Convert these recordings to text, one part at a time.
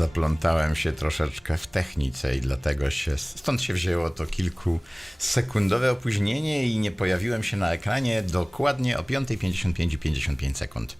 Zaplątałem się troszeczkę w technice i dlatego się, stąd się wzięło to kilkusekundowe opóźnienie i nie pojawiłem się na ekranie dokładnie o 5.55 i 55 sekund.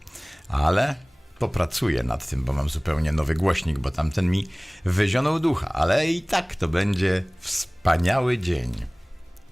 Ale popracuję nad tym, bo mam zupełnie nowy głośnik, bo tamten mi wyzionął ducha, ale i tak to będzie wspaniały dzień.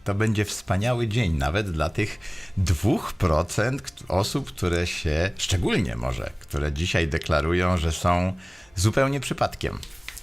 To będzie wspaniały dzień, nawet dla tych 2% kt- osób, które się, szczególnie może, które dzisiaj deklarują, że są zupełnie przypadkiem.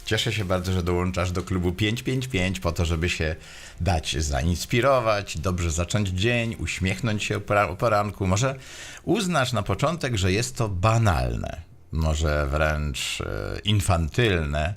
Cieszę się bardzo, że dołączasz do klubu 555 po to, żeby się dać zainspirować, dobrze zacząć dzień, uśmiechnąć się o pora- o poranku. Może uznasz na początek, że jest to banalne, może wręcz e, infantylne,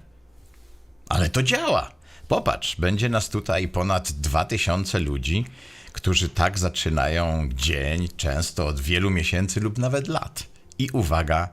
ale to działa. Popatrz, będzie nas tutaj ponad 2000 ludzi, którzy tak zaczynają dzień, często od wielu miesięcy lub nawet lat. I uwaga,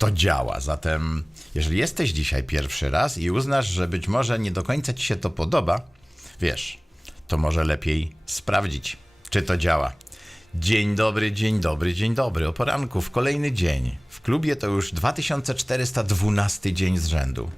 to działa. Zatem, jeżeli jesteś dzisiaj pierwszy raz i uznasz, że być może nie do końca ci się to podoba, wiesz, to może lepiej sprawdzić, czy to działa. Dzień dobry, dzień dobry, dzień dobry. O poranku w kolejny dzień. W klubie to już 2412 dzień z rzędu.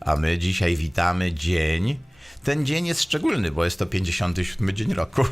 A my dzisiaj witamy dzień. Ten dzień jest szczególny, bo jest to 57 dzień roku.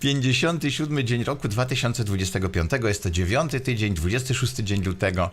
57 dzień roku 2025. Jest to 9 tydzień, 26 dzień lutego.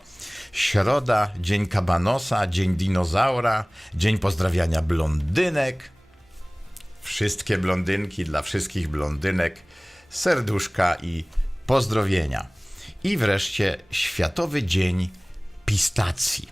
Środa, dzień kabanosa, dzień dinozaura, dzień pozdrawiania blondynek. Wszystkie blondynki dla wszystkich blondynek, serduszka i pozdrowienia. I wreszcie Światowy Dzień Pistacji.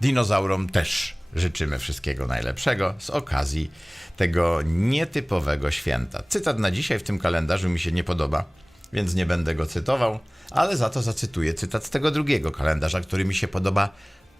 Dinozaurom też życzymy wszystkiego najlepszego z okazji tego nietypowego święta. Cytat na dzisiaj w tym kalendarzu mi się nie podoba, więc nie będę go cytował, ale za to zacytuję cytat z tego drugiego kalendarza, który mi się podoba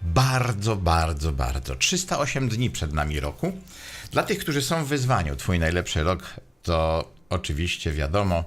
bardzo, bardzo, bardzo. 308 dni przed nami roku. Dla tych, którzy są w wyzwaniu, Twój najlepszy rok, to oczywiście wiadomo,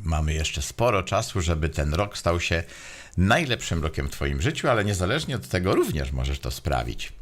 mamy jeszcze sporo czasu, żeby ten rok stał się najlepszym rokiem w Twoim życiu, ale niezależnie od tego również możesz to sprawić.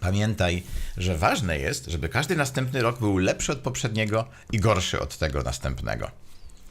Pamiętaj, że ważne jest, żeby każdy następny rok był lepszy od poprzedniego i gorszy od tego następnego.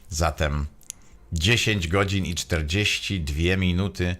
Zatem 10 godzin i 42 minuty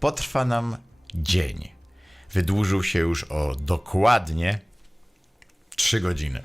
potrwa nam dzień. Wydłużył się już o dokładnie 3 godziny.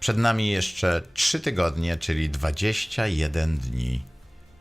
Przed nami jeszcze 3 tygodnie, czyli 21 dni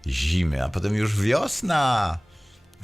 zimy, a potem już wiosna.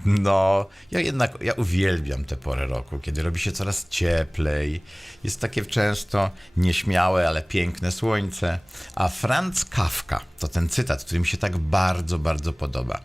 No, ja jednak, ja uwielbiam tę porę roku, kiedy robi się coraz cieplej. Jest takie często nieśmiałe, ale piękne słońce. A Franz Kafka, to ten cytat, który mi się tak bardzo, bardzo podoba.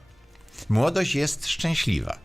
Młodość jest szczęśliwa,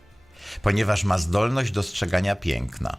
ponieważ ma zdolność dostrzegania piękna.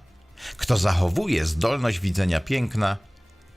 Kto zachowuje zdolność widzenia piękna,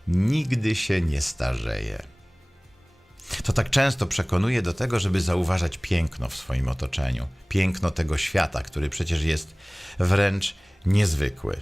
nigdy się nie starzeje. To tak często przekonuje do tego, żeby zauważać piękno w swoim otoczeniu, piękno tego świata, który przecież jest wręcz niezwykły.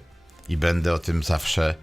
I będę o tym zawsze,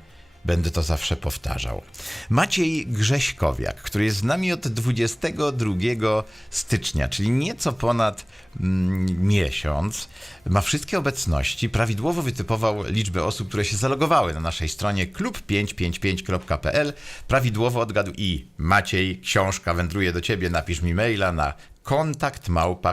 będę to zawsze powtarzał. Maciej Grześkowiak, który jest z nami od 22 stycznia, czyli nieco ponad mm, miesiąc, ma wszystkie obecności, prawidłowo wytypował liczbę osób, które się zalogowały na naszej stronie klub555.pl, prawidłowo odgadł i Maciej, książka wędruje do ciebie, napisz mi maila na kontakt małpa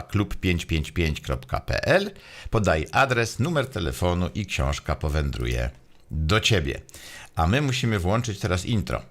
klub555.pl, podaj adres, numer telefonu i książka powędruje do ciebie. A my musimy włączyć teraz intro.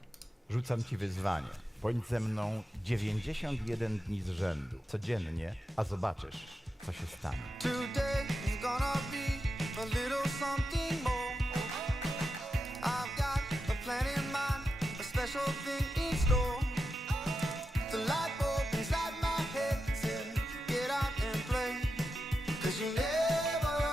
Rzucam ci wyzwanie. Bądź ze mną 91 dni z rzędu, codziennie, a zobaczysz, co się stanie. Today is gonna be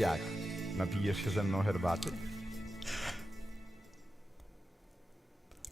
jak? Napijesz się ze mną herbaty?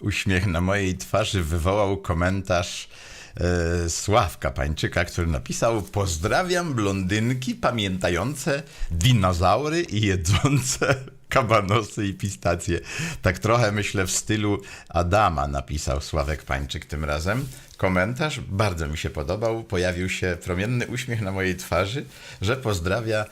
Uśmiech na mojej twarzy wywołał komentarz e, Sławka Pańczyka, który napisał Pozdrawiam blondynki pamiętające dinozaury i jedzące kabanosy i pistacje. Tak trochę myślę w stylu Adama napisał Sławek Pańczyk tym razem. Komentarz bardzo mi się podobał. Pojawił się promienny uśmiech na mojej twarzy, że pozdrawia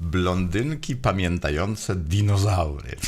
blondynki pamiętające dinozaury.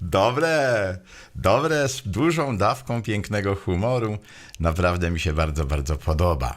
Dobre, dobre, z dużą dawką pięknego humoru. Naprawdę mi się bardzo, bardzo podoba.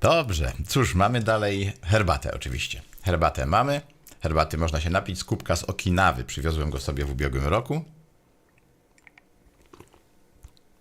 Dobrze, cóż, mamy dalej herbatę oczywiście. Herbatę mamy. Herbaty można się napić z kubka z Okinawy. Przywiozłem go sobie w ubiegłym roku.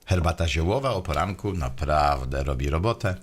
Herbata ziołowa o poranku naprawdę robi robotę.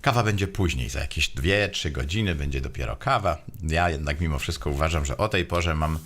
Kawa będzie później, za jakieś 2-3 godziny będzie dopiero kawa. Ja jednak mimo wszystko uważam, że o tej porze mam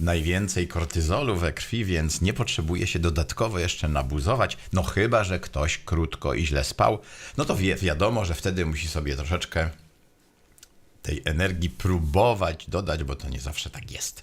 najwięcej kortyzolu we krwi, więc nie potrzebuję się dodatkowo jeszcze nabuzować. No chyba, że ktoś krótko i źle spał, no to wie, wiadomo, że wtedy musi sobie troszeczkę tej energii próbować dodać, bo to nie zawsze tak jest.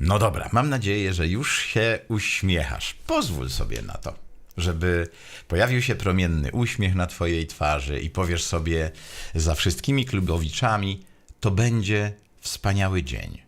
No dobra, mam nadzieję, że już się uśmiechasz. Pozwól sobie na to, żeby pojawił się promienny uśmiech na twojej twarzy i powiesz sobie za wszystkimi klubowiczami, to będzie wspaniały dzień.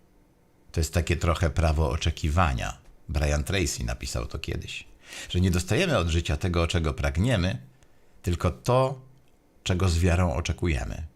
To jest takie trochę prawo oczekiwania. Brian Tracy napisał to kiedyś, że nie dostajemy od życia tego, czego pragniemy, tylko to, czego z wiarą oczekujemy.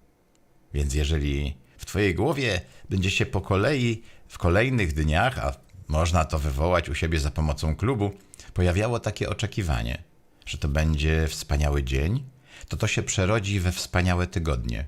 Więc jeżeli w Twojej głowie będzie się po kolei w kolejnych dniach, a można to wywołać u siebie za pomocą klubu, pojawiało takie oczekiwanie, że to będzie wspaniały dzień, to to się przerodzi we wspaniałe tygodnie,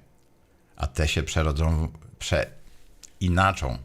a te się przerodzą, przeinaczą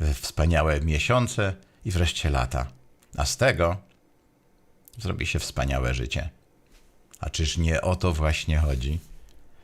we wspaniałe miesiące i wreszcie lata. A z tego zrobi się wspaniałe życie. A czyż nie o to właśnie chodzi?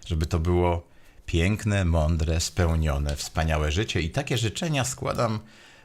Żeby to było piękne, mądre, spełnione, wspaniałe życie i takie życzenia składam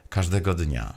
każdego dnia.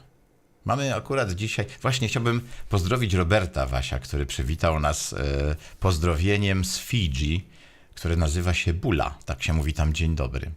Mamy akurat dzisiaj, właśnie chciałbym pozdrowić Roberta Wasia, który przywitał nas e, pozdrowieniem z Fidżi, które nazywa się Bula. Tak się mówi tam dzień dobry.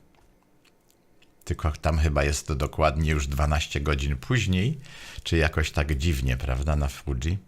Tylko tam chyba jest to dokładnie już 12 godzin później, czy jakoś tak dziwnie, prawda, na Fuji.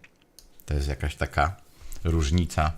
To jest jakaś taka różnica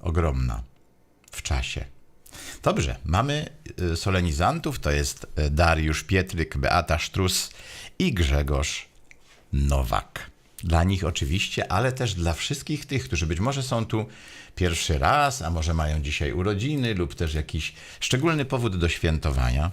ogromna w czasie. Dobrze, mamy y, solenizantów, to jest y, Dariusz Pietryk, Beata Sztrus i Grzegorz Nowak. Dla nich oczywiście, ale też dla wszystkich tych, którzy być może są tu pierwszy raz, a może mają dzisiaj urodziny lub też jakiś szczególny powód do świętowania,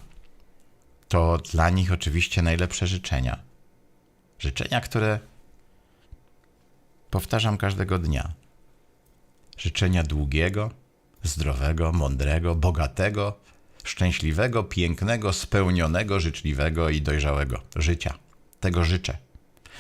to dla nich oczywiście najlepsze życzenia. Życzenia, które powtarzam każdego dnia. Życzenia długiego, zdrowego, mądrego, bogatego, szczęśliwego, pięknego, spełnionego, życzliwego i dojrzałego życia. Tego życzę.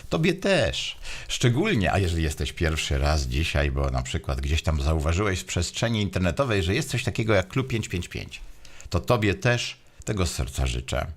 Tobie też. Szczególnie, a jeżeli jesteś pierwszy raz dzisiaj, bo na przykład gdzieś tam zauważyłeś w przestrzeni internetowej, że jest coś takiego jak Klub 555, to Tobie też tego z serca życzę.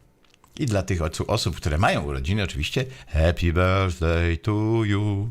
I dla tych osób, które mają urodziny, oczywiście Happy Birthday to you.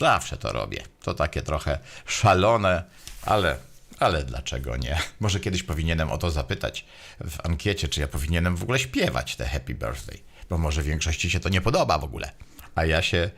Zawsze to robię. To takie trochę szalone, ale, ale dlaczego nie? Może kiedyś powinienem o to zapytać w ankiecie, czy ja powinienem w ogóle śpiewać te Happy Birthday, bo może większości się to nie podoba w ogóle. A ja się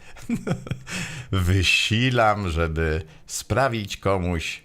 wysilam, żeby sprawić komuś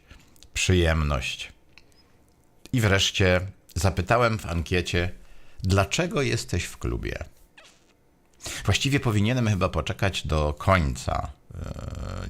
przyjemność. I wreszcie zapytałem w ankiecie, dlaczego jesteś w klubie? Właściwie powinienem chyba poczekać do końca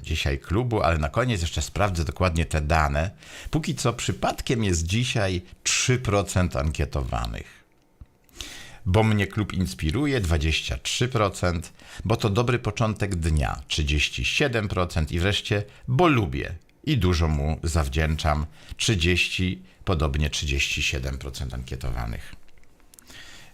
dzisiaj klubu, ale na koniec jeszcze sprawdzę dokładnie te dane. Póki co przypadkiem jest dzisiaj 3% ankietowanych. Bo mnie klub inspiruje 23%, bo to dobry początek dnia 37% i wreszcie bo lubię i dużo mu zawdzięczam 30, podobnie 37% ankietowanych.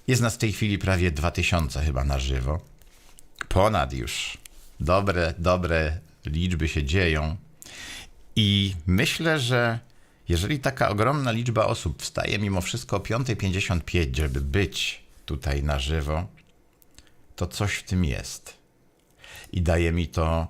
Jest nas w tej chwili prawie 2000 chyba na żywo. Ponad już. Dobre, dobre liczby się dzieją. I myślę, że jeżeli taka ogromna liczba osób wstaje mimo wszystko o 5.55, żeby być tutaj na żywo, to coś w tym jest. I daje mi to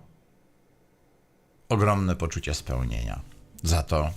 ogromne poczucie spełnienia. Za to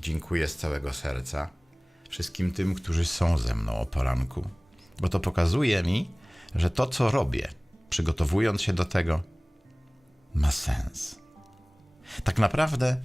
dziękuję z całego serca wszystkim tym, którzy są ze mną o poranku, bo to pokazuje mi, że to, co robię, przygotowując się do tego, ma sens. Tak naprawdę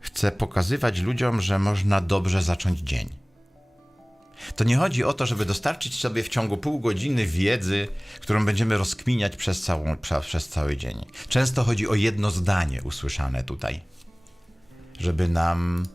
chcę pokazywać ludziom, że można dobrze zacząć dzień. To nie chodzi o to, żeby dostarczyć sobie w ciągu pół godziny wiedzy, którą będziemy rozkminiać przez, całą, prze- przez cały dzień. Często chodzi o jedno zdanie usłyszane tutaj. Żeby nam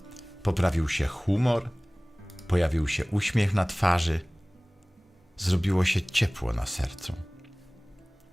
poprawił się humor, pojawił się uśmiech na twarzy, zrobiło się ciepło na sercu.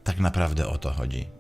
Tak naprawdę o to chodzi.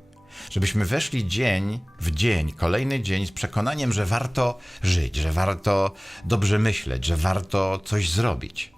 Żebyśmy weszli dzień w dzień, kolejny dzień z przekonaniem, że warto żyć, że warto dobrze myśleć, że warto coś zrobić.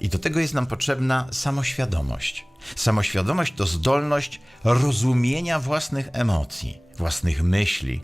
I do tego jest nam potrzebna samoświadomość. Samoświadomość to zdolność rozumienia własnych emocji, własnych myśli,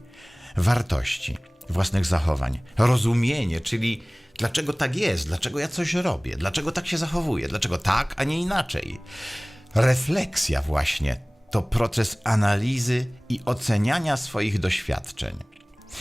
wartości, własnych zachowań. Rozumienie, czyli dlaczego tak jest, dlaczego ja coś robię, dlaczego tak się zachowuję, dlaczego tak, a nie inaczej. Refleksja właśnie to proces analizy i oceniania swoich doświadczeń.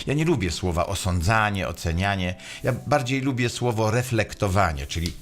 Ja nie lubię słowa osądzanie, ocenianie. Ja bardziej lubię słowo reflektowanie, czyli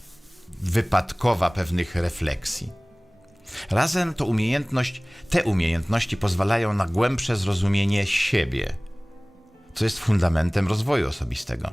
wypadkowa pewnych refleksji. Razem to umiejętność, te umiejętności pozwalają na głębsze zrozumienie siebie, co jest fundamentem rozwoju osobistego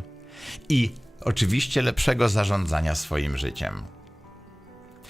i oczywiście lepszego zarządzania swoim życiem.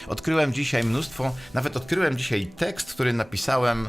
Odkryłem dzisiaj mnóstwo, nawet odkryłem dzisiaj tekst, który napisałem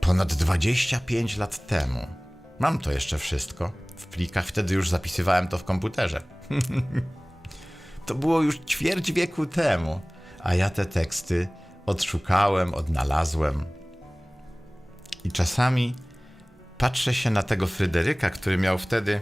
ponad 25 lat temu. Mam to jeszcze wszystko w plikach, wtedy już zapisywałem to w komputerze. to było już ćwierć wieku temu, a ja te teksty odszukałem, odnalazłem. I czasami patrzę się na tego Fryderyka, który miał wtedy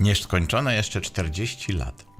nieskończone jeszcze 40 lat.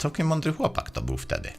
Całkiem mądry chłopak to był wtedy.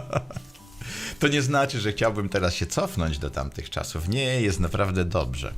to nie znaczy, że chciałbym teraz się cofnąć do tamtych czasów. Nie, jest naprawdę dobrze.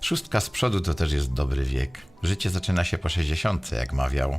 Szóstka z przodu to też jest dobry wiek. Życie zaczyna się po 60, jak mawiał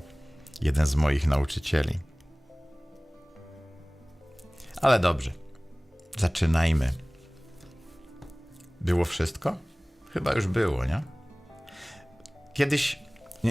jeden z moich nauczycieli. Ale dobrze. Zaczynajmy. Było wszystko? Chyba już było, nie? Kiedyś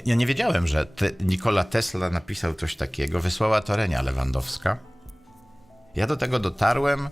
ja nie wiedziałem, że te, Nikola Tesla napisał coś takiego. Wysłała to Renia Lewandowska. Ja do tego dotarłem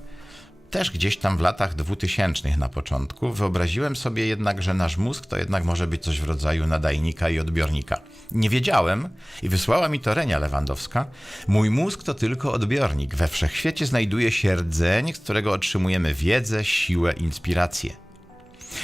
też gdzieś tam w latach 2000 na początku. Wyobraziłem sobie jednak, że nasz mózg to jednak może być coś w rodzaju nadajnika i odbiornika. Nie wiedziałem i wysłała mi to Renia Lewandowska. Mój mózg to tylko odbiornik. We wszechświecie znajduje się rdzeń, z którego otrzymujemy wiedzę, siłę, inspirację.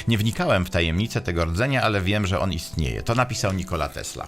Nie wnikałem w tajemnicę tego rdzenia, ale wiem, że on istnieje. To napisał Nikola Tesla.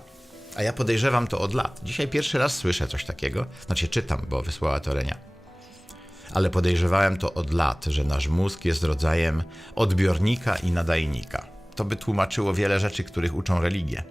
A ja podejrzewam to od lat. Dzisiaj pierwszy raz słyszę coś takiego. Znaczy czytam, bo wysłała to Renia. Ale podejrzewałem to od lat, że nasz mózg jest rodzajem odbiornika i nadajnika. To by tłumaczyło wiele rzeczy, których uczą religie.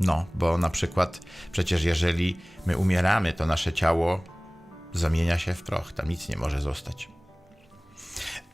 No, bo na przykład przecież jeżeli my umieramy, to nasze ciało zamienia się w proch. Tam nic nie może zostać.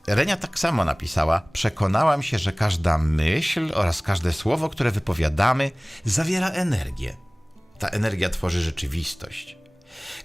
Renia tak samo napisała: Przekonałam się, że każda myśl oraz każde słowo, które wypowiadamy, zawiera energię. Ta energia tworzy rzeczywistość.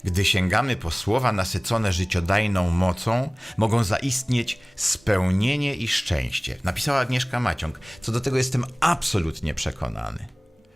Gdy sięgamy po słowa nasycone życiodajną mocą, mogą zaistnieć spełnienie i szczęście. Napisała Agnieszka Maciąg. Co do tego jestem absolutnie przekonany,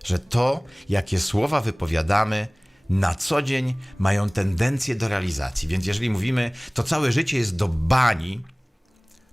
że to, jakie słowa wypowiadamy, na co dzień mają tendencję do realizacji. Więc jeżeli mówimy, to całe życie jest do bani,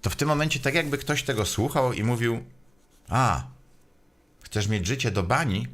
to w tym momencie tak jakby ktoś tego słuchał i mówił: A, chcesz mieć życie do bani?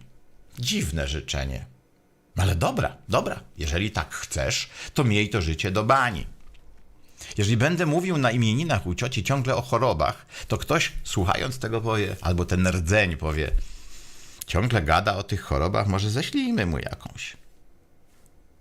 Dziwne życzenie. Ale dobra, dobra, jeżeli tak chcesz, to miej to życie do bani. Jeżeli będę mówił na imieninach u cioci ciągle o chorobach, to ktoś słuchając tego powie, albo ten rdzeń powie, ciągle gada o tych chorobach, może ześlijmy mu jakąś.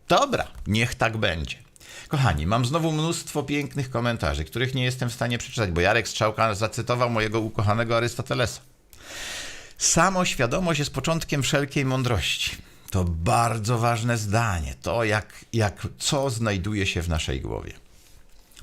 Dobra, niech tak będzie. Kochani, mam znowu mnóstwo pięknych komentarzy, których nie jestem w stanie przeczytać, bo Jarek Strzałka zacytował mojego ukochanego Arystotelesa. Samoświadomość jest początkiem wszelkiej mądrości. To bardzo ważne zdanie. To, jak, jak co znajduje się w naszej głowie.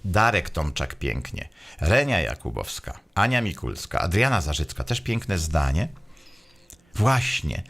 Darek Tomczak pięknie, Renia Jakubowska, Ania Mikulska, Adriana Zarzycka, też piękne zdanie. Właśnie.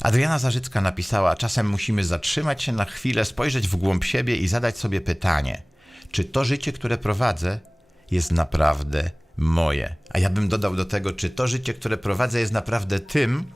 Adriana Zarzycka napisała: Czasem musimy zatrzymać się na chwilę, spojrzeć w głąb siebie i zadać sobie pytanie, czy to życie, które prowadzę, jest naprawdę moje. A ja bym dodał do tego, czy to życie, które prowadzę, jest naprawdę tym,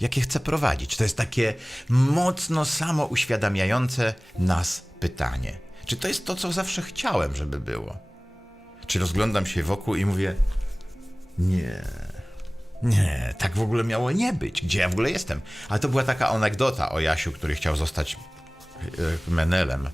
jakie chcę prowadzić. To jest takie mocno samouświadamiające nas pytanie. Czy to jest to, co zawsze chciałem, żeby było? Czy rozglądam się wokół i mówię: Nie, Nie, tak w ogóle miało nie być. Gdzie ja w ogóle jestem? Ale to była taka anegdota o Jasiu, który chciał zostać e, menelem.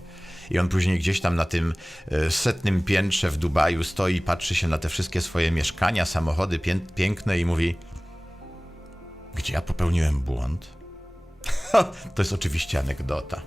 I on później gdzieś tam na tym e, setnym piętrze w Dubaju stoi, patrzy się na te wszystkie swoje mieszkania, samochody pię piękne i mówi: Gdzie ja popełniłem błąd? to jest oczywiście anegdota.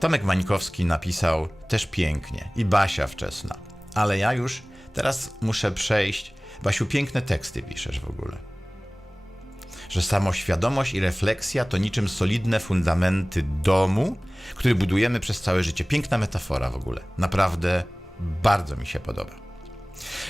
Tomek Mańkowski napisał też pięknie i Basia wczesna. Ale ja już teraz muszę przejść. Basiu, piękne teksty piszesz w ogóle. Że samoświadomość i refleksja to niczym solidne fundamenty domu, który budujemy przez całe życie. Piękna metafora w ogóle. Naprawdę bardzo mi się podoba.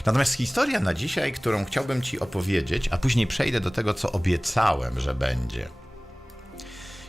Natomiast historia na dzisiaj, którą chciałbym Ci opowiedzieć, a później przejdę do tego, co obiecałem, że będzie.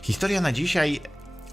Historia na dzisiaj,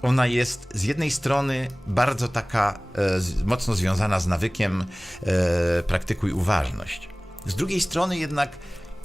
ona jest z jednej strony bardzo taka e, mocno związana z nawykiem e, praktykuj uważność. Z drugiej strony jednak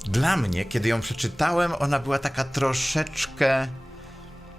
dla mnie, kiedy ją przeczytałem, ona była taka troszeczkę,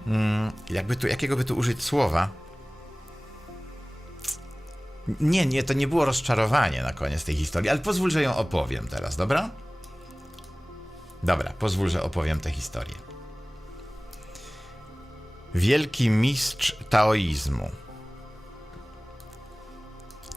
mm, jakby tu, jakiego by tu użyć słowa? Nie, nie, to nie było rozczarowanie na koniec tej historii, ale pozwól, że ją opowiem teraz, dobra? Dobra, pozwól, że opowiem tę historię. Wielki mistrz taoizmu.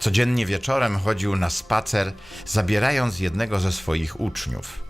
Codziennie wieczorem chodził na spacer, zabierając jednego ze swoich uczniów.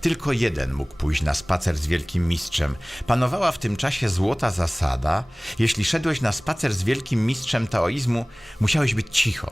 Tylko jeden mógł pójść na spacer z wielkim mistrzem. Panowała w tym czasie złota zasada: jeśli szedłeś na spacer z wielkim mistrzem taoizmu, musiałeś być cicho.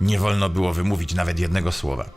Nie wolno było wymówić nawet jednego słowa.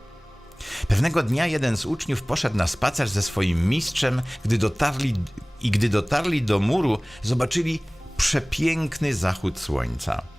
Pewnego dnia jeden z uczniów poszedł na spacer ze swoim mistrzem, gdy dotarli i gdy dotarli do muru, zobaczyli przepiękny zachód słońca.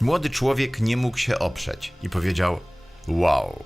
Młody człowiek nie mógł się oprzeć i powiedział: Wow,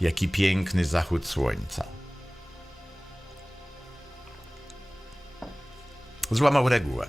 jaki piękny zachód słońca. Złamał regułę.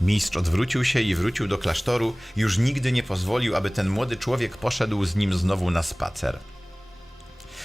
Mistrz odwrócił się i wrócił do klasztoru, już nigdy nie pozwolił, aby ten młody człowiek poszedł z nim znowu na spacer.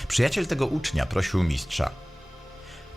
Przyjaciel tego ucznia prosił mistrza: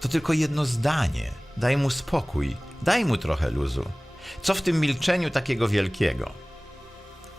To tylko jedno zdanie, daj mu spokój, daj mu trochę luzu. Co w tym milczeniu takiego wielkiego?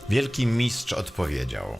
Wielki mistrz odpowiedział.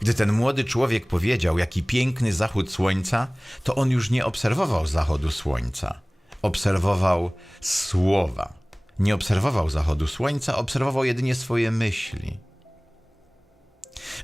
Gdy ten młody człowiek powiedział, jaki piękny zachód słońca, to on już nie obserwował zachodu słońca. Obserwował słowa. Nie obserwował zachodu słońca, obserwował jedynie swoje myśli.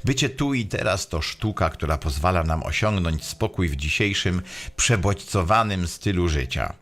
Bycie tu i teraz to sztuka, która pozwala nam osiągnąć spokój w dzisiejszym, przebodźcowanym stylu życia.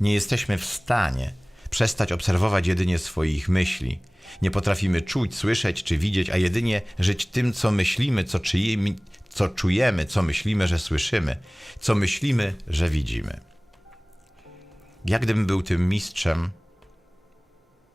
Nie jesteśmy w stanie przestać obserwować jedynie swoich myśli. Nie potrafimy czuć, słyszeć czy widzieć, a jedynie żyć tym, co myślimy, co, co czujemy, co myślimy, że słyszymy, co myślimy, że widzimy. Jak gdybym był tym mistrzem,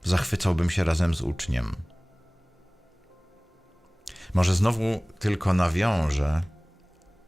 zachwycałbym się razem z uczniem. Może znowu tylko nawiążę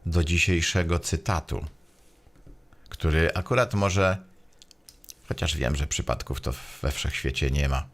do dzisiejszego cytatu, który akurat może, chociaż wiem, że przypadków to we wszechświecie nie ma,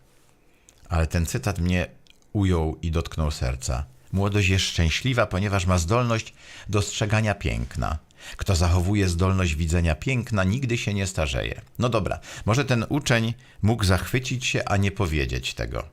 ale ten cytat mnie ujął i dotknął serca. Młodość jest szczęśliwa, ponieważ ma zdolność dostrzegania piękna. Kto zachowuje zdolność widzenia piękna, nigdy się nie starzeje. No dobra, może ten uczeń mógł zachwycić się, a nie powiedzieć tego.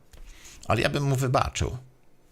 Ale ja bym mu wybaczył,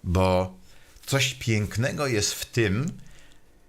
bo coś pięknego jest w tym,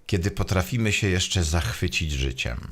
kiedy potrafimy się jeszcze zachwycić życiem.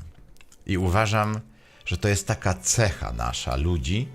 I uważam, że to jest taka cecha nasza, ludzi,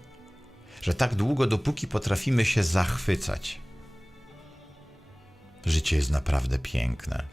że tak długo, dopóki potrafimy się zachwycać, życie jest naprawdę piękne.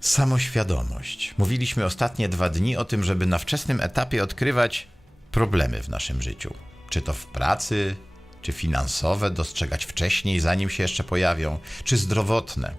Samoświadomość. Mówiliśmy ostatnie dwa dni o tym, żeby na wczesnym etapie odkrywać problemy w naszym życiu. Czy to w pracy, czy finansowe, dostrzegać wcześniej, zanim się jeszcze pojawią, czy zdrowotne,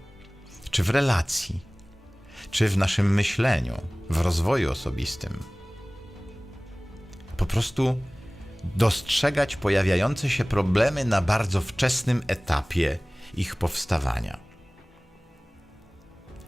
czy w relacji, czy w naszym myśleniu, w rozwoju osobistym. Po prostu dostrzegać pojawiające się problemy na bardzo wczesnym etapie ich powstawania.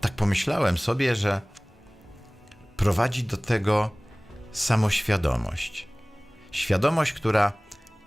Tak pomyślałem sobie, że prowadzi do tego samoświadomość. Świadomość, która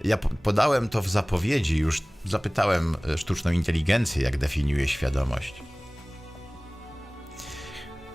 ja po- podałem to w zapowiedzi, już zapytałem e, sztuczną inteligencję, jak definiuje świadomość.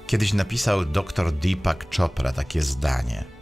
Kiedyś napisał dr Deepak Chopra takie zdanie.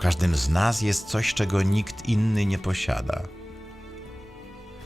Każdym z nas jest coś, czego nikt inny nie posiada.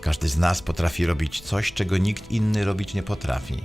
Każdy z nas potrafi robić coś, czego nikt inny robić nie potrafi.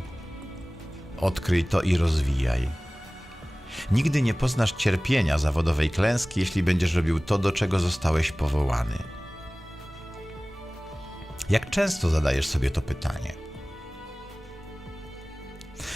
Odkryj to i rozwijaj. Nigdy nie poznasz cierpienia zawodowej klęski, jeśli będziesz robił to, do czego zostałeś powołany. Jak często zadajesz sobie to pytanie?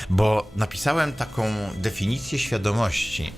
Bo napisałem taką definicję świadomości.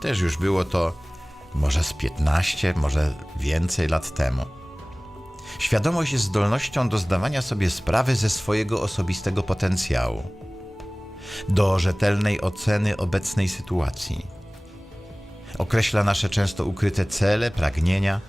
Też już było to może z 15, może więcej lat temu. Świadomość jest zdolnością do zdawania sobie sprawy ze swojego osobistego potencjału, do rzetelnej oceny obecnej sytuacji. Określa nasze często ukryte cele, pragnienia.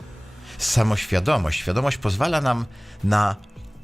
Samoświadomość, świadomość pozwala nam na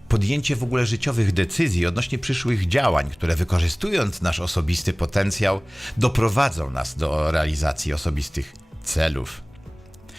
podjęcie w ogóle życiowych decyzji odnośnie przyszłych działań, które wykorzystując nasz osobisty potencjał, doprowadzą nas do realizacji osobistych celów.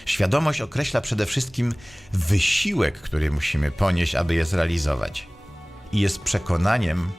Świadomość określa przede wszystkim wysiłek, który musimy ponieść, aby je zrealizować. I jest przekonaniem,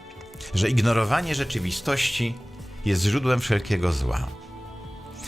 że ignorowanie rzeczywistości jest źródłem wszelkiego zła.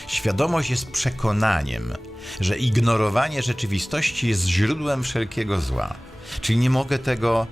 Świadomość jest przekonaniem, że ignorowanie rzeczywistości jest źródłem wszelkiego zła. Czyli nie mogę tego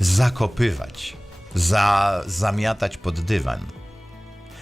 zakopywać, za, zamiatać pod dywan.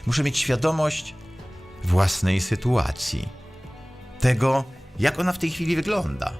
Muszę mieć świadomość własnej sytuacji, tego, jak ona w tej chwili wygląda,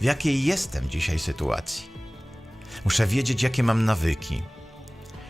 w jakiej jestem dzisiaj sytuacji. Muszę wiedzieć, jakie mam nawyki,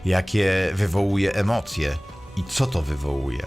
jakie wywołuje emocje i co to wywołuje.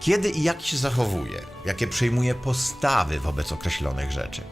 Kiedy i jak się zachowuję, jakie przyjmuję postawy wobec określonych rzeczy.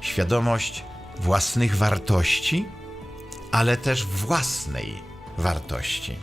Świadomość własnych wartości, ale też własnej wartości.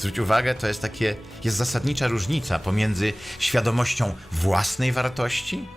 Zwróć uwagę, to jest takie, jest zasadnicza różnica pomiędzy świadomością własnej wartości,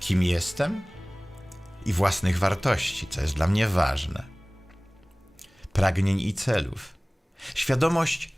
kim jestem, i własnych wartości, co jest dla mnie ważne. Pragnień i celów. Świadomość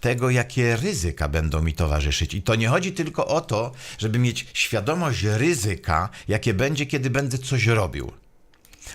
tego, jakie ryzyka będą mi towarzyszyć. I to nie chodzi tylko o to, żeby mieć świadomość ryzyka, jakie będzie, kiedy będę coś robił.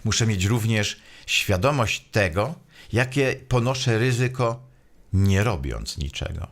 Muszę mieć również świadomość tego, jakie ponoszę ryzyko, nie robiąc niczego.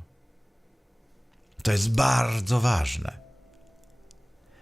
To jest bardzo ważne,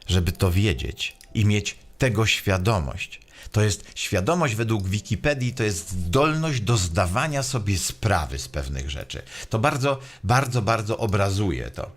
żeby to wiedzieć i mieć tego świadomość. To jest świadomość według Wikipedii, to jest zdolność do zdawania sobie sprawy z pewnych rzeczy. To bardzo, bardzo, bardzo obrazuje to.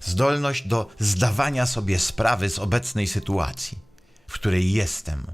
Zdolność do zdawania sobie sprawy z obecnej sytuacji, w której jestem.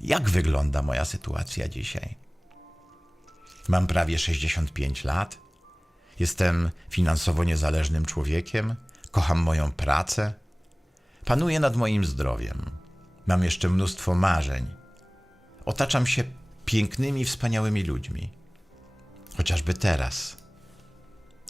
Jak wygląda moja sytuacja dzisiaj? Mam prawie 65 lat. Jestem finansowo niezależnym człowiekiem. Kocham moją pracę. Panuję nad moim zdrowiem. Mam jeszcze mnóstwo marzeń. Otaczam się pięknymi, wspaniałymi ludźmi. Chociażby teraz.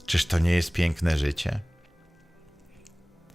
Czyż to nie jest piękne życie?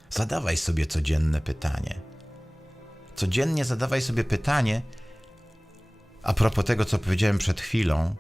Zadawaj sobie codzienne pytanie. Codziennie zadawaj sobie pytanie a propos tego, co powiedziałem przed chwilą.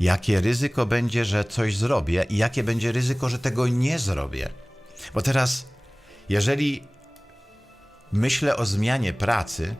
Jakie ryzyko będzie, że coś zrobię, i jakie będzie ryzyko, że tego nie zrobię? Bo teraz, jeżeli myślę o zmianie pracy,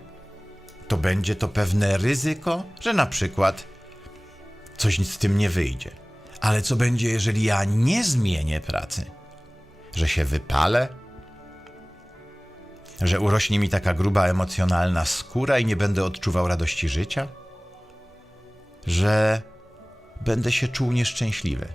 to będzie to pewne ryzyko, że na przykład coś z tym nie wyjdzie. Ale co będzie, jeżeli ja nie zmienię pracy? Że się wypalę? Że urośnie mi taka gruba emocjonalna skóra i nie będę odczuwał radości życia? Że będę się czuł nieszczęśliwy?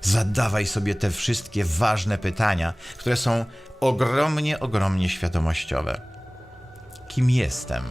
Zadawaj sobie te wszystkie ważne pytania, które są ogromnie, ogromnie świadomościowe. Kim jestem?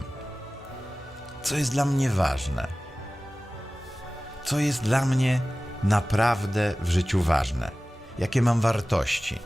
Co jest dla mnie ważne? Co jest dla mnie naprawdę w życiu ważne? Jakie mam wartości?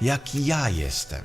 Jaki ja jestem?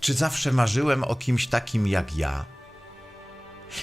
Czy zawsze marzyłem o kimś takim jak ja?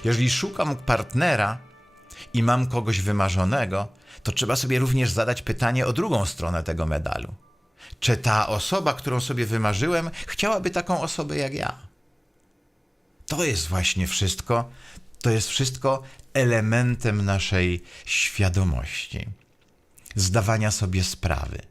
Jeżeli szukam partnera i mam kogoś wymarzonego, to trzeba sobie również zadać pytanie o drugą stronę tego medalu. Czy ta osoba, którą sobie wymarzyłem, chciałaby taką osobę jak ja? To jest właśnie wszystko, to jest wszystko elementem naszej świadomości, zdawania sobie sprawy,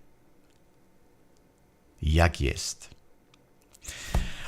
jak jest.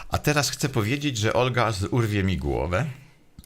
A teraz chcę powiedzieć, że Olga urwie mi głowę,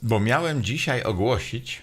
bo miałem dzisiaj ogłosić,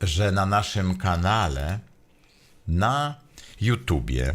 że na naszym kanale na YouTubie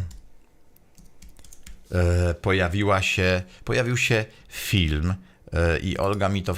e, pojawiła się, pojawił się film e, i Olga mi to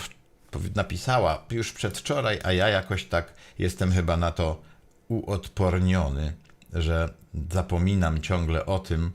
napisała już przedwczoraj, a ja jakoś tak jestem chyba na to uodporniony, że zapominam ciągle o tym,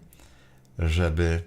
żeby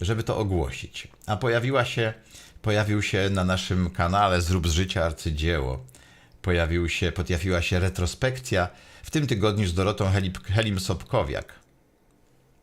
żeby to ogłosić. A pojawiła się, pojawił się na naszym kanale Zrób z życia arcydzieło. Pojawił się, pojawiła się retrospekcja w tym tygodniu z Dorotą Helip, Helim Sobkowiak.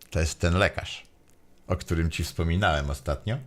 To jest ten lekarz, o którym ci wspominałem ostatnio.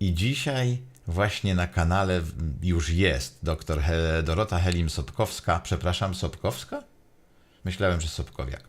I dzisiaj właśnie na kanale już jest doktor He, Dorota Helim Sobkowska. Przepraszam, Sobkowska? Myślałem, że Sobkowiak.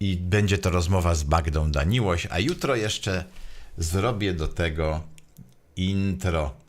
I będzie to rozmowa z Bagdą Daniłoś, a jutro jeszcze zrobię do tego intro.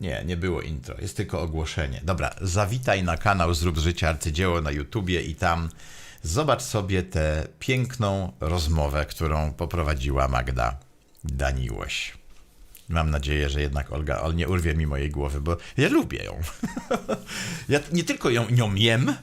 Nie, nie było intro, jest tylko ogłoszenie. Dobra, zawitaj na kanał Zrób z Życia Arcydzieło na YouTubie i tam zobacz sobie tę piękną rozmowę, którą poprowadziła Magda Daniłoś. Mam nadzieję, że jednak Olga Ol nie urwie mi mojej głowy, bo ja lubię ją. ja nie tylko ją, nią jem,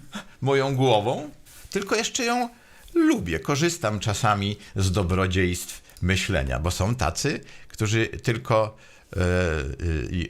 moją głową, tylko jeszcze ją lubię. Korzystam czasami z dobrodziejstw myślenia, bo są tacy, którzy tylko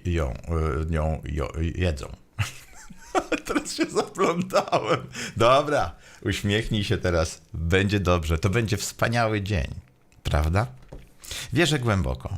ją, e, nią jo, jedzą. teraz się zaplątałem. Dobra, uśmiechnij się teraz. Będzie dobrze. To będzie wspaniały dzień. Prawda? Wierzę głęboko,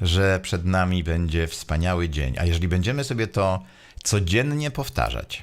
że przed nami będzie wspaniały dzień. A jeżeli będziemy sobie to codziennie powtarzać,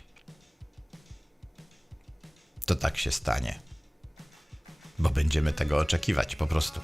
to tak się stanie. Bo będziemy tego oczekiwać po prostu.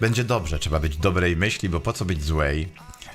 Będzie dobrze, trzeba być dobrej myśli, bo po co być złej?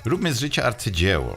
Róbmy z życia arcydzieło.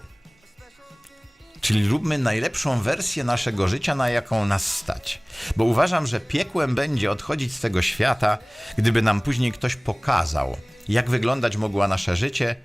Czyli róbmy najlepszą wersję naszego życia, na jaką nas stać. Bo uważam, że piekłem będzie odchodzić z tego świata, gdyby nam później ktoś pokazał, jak wyglądać mogła nasze życie,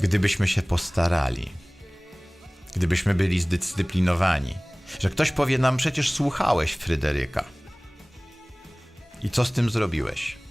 gdybyśmy się postarali. Gdybyśmy byli zdyscyplinowani. Że ktoś powie nam, przecież słuchałeś Fryderyka. I co z tym zrobiłeś?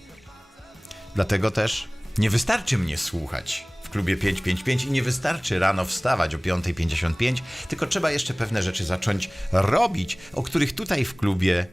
Dlatego też nie wystarczy mnie słuchać w klubie 555 i nie wystarczy rano wstawać o 5.55, tylko trzeba jeszcze pewne rzeczy zacząć robić, o których tutaj w klubie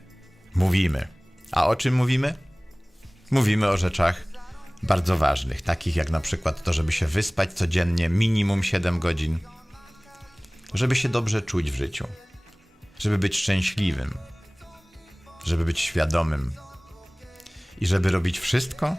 mówimy. A o czym mówimy? Mówimy o rzeczach bardzo ważnych, takich jak na przykład to, żeby się wyspać codziennie minimum 7 godzin, żeby się dobrze czuć w życiu, żeby być szczęśliwym, żeby być świadomym i żeby robić wszystko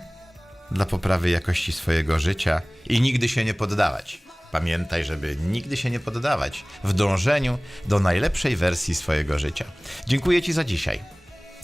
dla poprawy jakości swojego życia i nigdy się nie poddawać. Pamiętaj, żeby nigdy się nie poddawać w dążeniu do najlepszej wersji swojego życia. Dziękuję Ci za dzisiaj.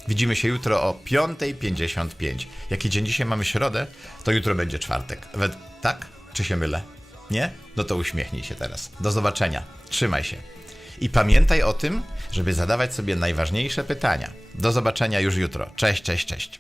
Widzimy się jutro o 5.55. Jaki dzień dzisiaj mamy środę, to jutro będzie czwartek. We- Tak? Czy się mylę? Nie? No to uśmiechnij się teraz. Do zobaczenia. Trzymaj się. I pamiętaj o tym, żeby zadawać sobie najważniejsze pytania. Do zobaczenia już jutro. Cześć, cześć, cześć.